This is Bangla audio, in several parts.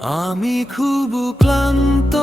আমি খুব ক্লান্ত।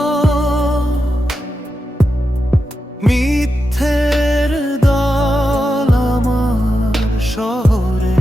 মিথ্যের দল আমার শহরে।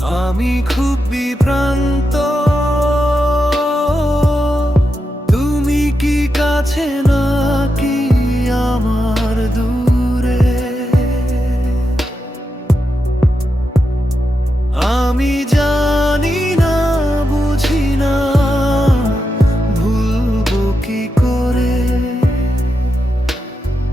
আমি খুব বিভ্রান্ত।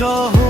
সহ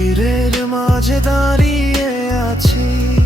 ভিড়ের মাঝে দাঁড়িয়ে আছি।